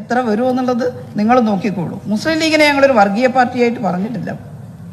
എത്ര വരുമെന്നുള്ളത് നിങ്ങൾ നോക്കിക്കോളൂ. മുസ്ലിം ലീഗിനെ ഞങ്ങളൊരു വർഗീയ പാർട്ടിയായിട്ട് പറഞ്ഞിട്ടില്ല.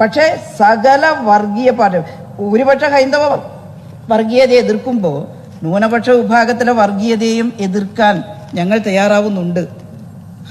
പക്ഷേ സകല വർഗീയ പാർട്ടി ഭൂരിപക്ഷ ഹൈന്ദവ വർഗീയതയെ എതിർക്കുമ്പോൾ ന്യൂനപക്ഷ വിഭാഗത്തിലെ വർഗീയതയും എതിർക്കാൻ ഞങ്ങൾ തയ്യാറാവുന്നുണ്ട്.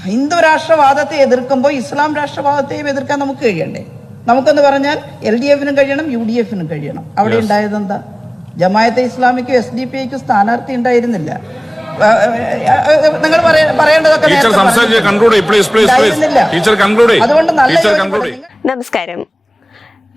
ഹൈന്ദവ രാഷ്ട്രവാദത്തെ എതിർക്കുമ്പോൾ ഇസ്ലാം രാഷ്ട്രവാദത്തെയും എതിർക്കാൻ നമുക്ക് കഴിയണ്ടേ? നമുക്കെന്ന് പറഞ്ഞാൽ എൽ ഡി എഫിനും കഴിയണം യു ഡി എഫിനും കഴിയണം. അവിടെ ഉണ്ടായത് എന്താ ജമായത്തെ ഇസ്ലാമിക്കും എസ് ഡി പി ഐക്കും സ്ഥാനാർത്ഥി ഉണ്ടായിരുന്നില്ല. നിങ്ങൾ പറയ- പറയേണ്ടതൊക്കെ ടീച്ചർ നേരത്തെ conclude please please please teacher conclude അതുകൊണ്ട് നല്ല ടീച്ചർ കൺക്ലൂഡ് നിങ്ങൾ- നമസ്കാരം.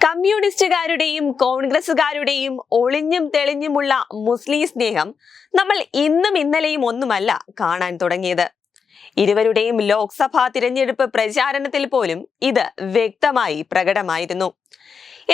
കമ്മ്യൂണിസ്റ്റുകാരുടെയും കോൺഗ്രസുകാരുടെയും ഒളിഞ്ഞും തെളിഞ്ഞുമുള്ള മുസ്ലിം സ്നേഹം നമ്മൾ ഇന്നും ഇന്നലെയും ഒന്നുമല്ല കാണാൻ തുടങ്ങിയത്. ഇരുവരുടെയും ലോക്സഭാ തിരഞ്ഞെടുപ്പ് പ്രചാരണത്തിൽ പോലും ഇത് വ്യക്തമായി പ്രകടമായിരുന്നു.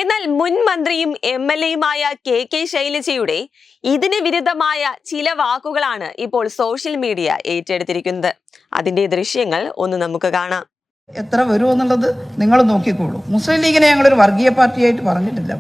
എന്നാൽ മുൻ മന്ത്രിയും എം എൽ എയുമായ കെ കെ ശൈലജയുടെ ഇതിന് വിരുദ്ധമായ ചില വാക്കുകളാണ് ഇപ്പോൾ സോഷ്യൽ മീഡിയ ഏറ്റെടുത്തിരിക്കുന്നത്. അതിന്റെ ദൃശ്യങ്ങൾ ഒന്ന് നമുക്ക് കാണാം. എത്ര വരുമെന്നുള്ളത് നിങ്ങൾ നോക്കിക്കോളൂ. മുസ്ലിം ലീഗിനെ ഞങ്ങളൊരു വർഗീയ പാർട്ടിയായിട്ട് പറഞ്ഞിട്ടില്ല.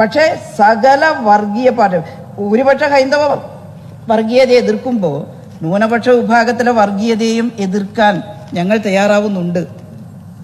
പക്ഷേ സകല വർഗീയ പാർട്ടി ഭൂരിപക്ഷ ഹൈന്ദവ വർഗീയതയെ എതിർക്കുമ്പോൾ ന്യൂനപക്ഷ വിഭാഗത്തിലെ വർഗീയതയും എതിർക്കാൻ ഞങ്ങൾ തയ്യാറാവുന്നുണ്ട്.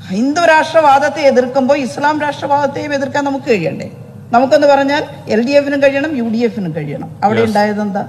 ഹൈന്ദവ രാഷ്ട്രവാദത്തെ എതിർക്കുമ്പോൾ ഇസ്ലാം രാഷ്ട്രവാദത്തെയും എതിർക്കാൻ നമുക്ക് കഴിയണ്ടേ? നമുക്കെന്ന് പറഞ്ഞാൽ എൽ ഡി എഫിനും കഴിയണം യു ഡി എഫിനും കഴിയണം. അവിടെ ഉണ്ടായത് എന്താ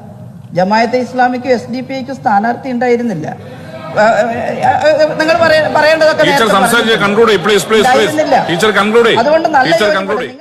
ജമായത്തെ ഇസ്ലാമിക്കും എസ് ഡി പി ഐക്കും സ്ഥാനാർത്ഥി ഉണ്ടായിരുന്നില്ല. നിങ്ങൾ പറയ- പറയേണ്ടതൊക്കെ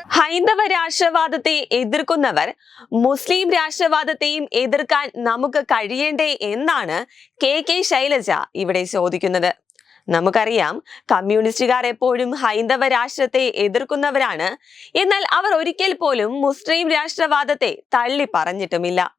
ഹൈന്ദവ രാഷ്ട്രവാദത്തെ എതിർക്കുന്നവർ മുസ്ലിം രാഷ്ട്രവാദത്തെയും എതിർക്കാൻ നമുക്ക് കഴിയണ്ടേ എന്നാണ് കെ കെ ശൈലജ ഇവിടെ ചോദിക്കുന്നത്. നമുക്കറിയാം കമ്മ്യൂണിസ്റ്റുകാർ എപ്പോഴും ഹൈന്ദവ രാഷ്ട്രത്തെ എതിർക്കുന്നവരാണ്. എന്നാൽ അവർ ഒരിക്കൽ പോലും മുസ്ലിം രാഷ്ട്രവാദത്തെ തള്ളി പറഞ്ഞിട്ടുമില്ല.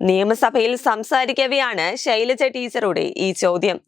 നിയമസഭയിൽ സംസാരിക്കവെയാണ് ശൈലജ ടീച്ചറുടെ ഈ ചോദ്യം.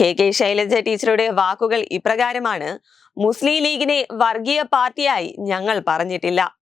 കെ കെ ശൈലജ ടീച്ചറുടെ വാക്കുകൾ ഇപ്രകാരമാണ് മുസ്ലിം ലീഗിനെ വർഗീയ പാർട്ടിയായി ഞങ്ങൾ പറഞ്ഞിട്ടില്ല.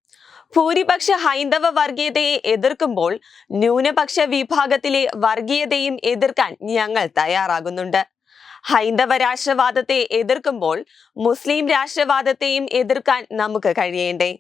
ഭൂരിപക്ഷ ഹൈന്ദവ വർഗീയതയെ എതിർക്കുമ്പോൾ ന്യൂനപക്ഷ വിഭാഗത്തിലെ വർഗീയതയും എതിർക്കാൻ ഞങ്ങൾ തയ്യാറാകുന്നുണ്ട്. ഹൈന്ദവ രാഷ്ട്രവാദത്തെ എതിർക്കുമ്പോൾ മുസ്ലിം രാഷ്ട്രവാദത്തെയും എതിർക്കാൻ നമുക്ക് കഴിയേണ്ടേ?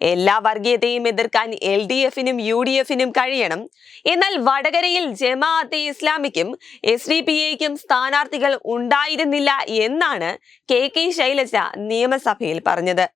എല്ലാ വർഗീയതയും എതിർക്കാൻ എൽ ഡി എഫിനും യു ഡി എഫിനും കഴിയണം. എന്നാൽ വടകരയിൽ ജമാഅത്തെ ഇസ്ലാമിക്കും എസ് ഡി പി എക്കും സ്ഥാനാർത്ഥികൾ ഉണ്ടായിരുന്നില്ല എന്നാണ് കെ കെ ശൈലജ നിയമസഭയിൽ പറഞ്ഞത്.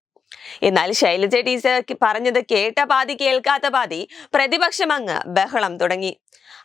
എന്നാൽ ശൈലജ ടീച്ചർ പറഞ്ഞത് കേട്ട പാതി കേൾക്കാത്ത പാതി പ്രതിപക്ഷം അങ്ങ് ബഹളം തുടങ്ങി.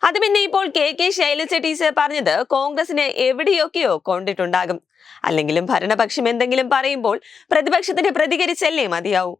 അത് പിന്നെ ഇപ്പോൾ കെ കെ ശൈലജ ടീച്ചർ പറഞ്ഞത് കോൺഗ്രസിനെ എവിടെയൊക്കെയോ കൊണ്ടിട്ടുണ്ടാകും. അല്ലെങ്കിലും ഭരണപക്ഷം എന്തെങ്കിലും പറയുമ്പോൾ പ്രതിപക്ഷത്തിന് പ്രതികരിച്ചല്ലേ മതിയാവൂ.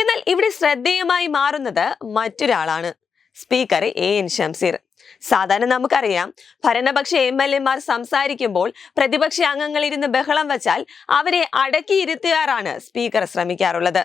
എന്നാൽ ഇവിടെ ശ്രദ്ധേയമായി മാറുന്നത് മറ്റൊരാളാണ്. സ്പീക്കർ എ എൻ ഷംസീർ സാധാരണ നമുക്കറിയാം ഭരണപക്ഷ എം എൽ എമാർ സംസാരിക്കുമ്പോൾ പ്രതിപക്ഷ അംഗങ്ങൾ ഇരുന്ന് ബഹളം വച്ചാൽ അവരെ അടക്കിയിരുത്തുകാറാണ് സ്പീക്കർ ശ്രമിക്കാറുള്ളത്.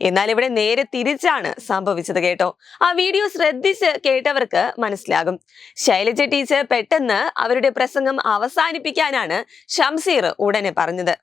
എന്നാൽ ഇവിടെ നേരെ തിരിച്ചാണ് സംഭവിച്ചത് കേട്ടോ. ആ വീഡിയോ ശ്രദ്ധിച്ച് കേട്ടവർക്ക് മനസ്സിലാകും. ശൈലജ ടീച്ചർ പെട്ടെന്ന് അവരുടെ പ്രസംഗം അവസാനിപ്പിക്കാനാണ് ഷംസീർ ഉടനെ പറഞ്ഞത്.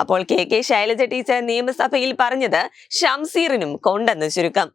അപ്പോൾ കെ കെ ശൈലജ ടീച്ചർ നിയമസഭയിൽ പറഞ്ഞത് ഷംസീറിനും കൊണ്ടെന്ന് ചുരുക്കം.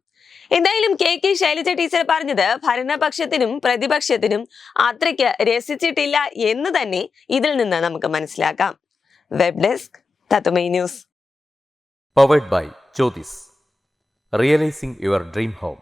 എന്തായാലും കെ കെ ശൈലജ ടീച്ചർ പറഞ്ഞത് ഭരണപക്ഷത്തിനും പ്രതിപക്ഷത്തിനും അത്രയ്ക്ക് രസിച്ചിട്ടില്ല എന്ന് തന്നെ ഇതിൽ നിന്ന് നമുക്ക് മനസ്സിലാക്കാം വെബ് ഡെസ്ക് തത്തുമൈ news Powered by Jyotis. Realizing your dream home.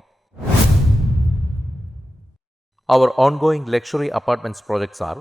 Our ongoing luxury apartments projects are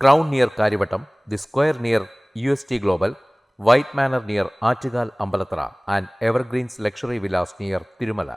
Crown near Karivatam, The Square near UST Global, White Manor near Achigal Ambalatra, and Evergreens Luxury Villas near Tirumala.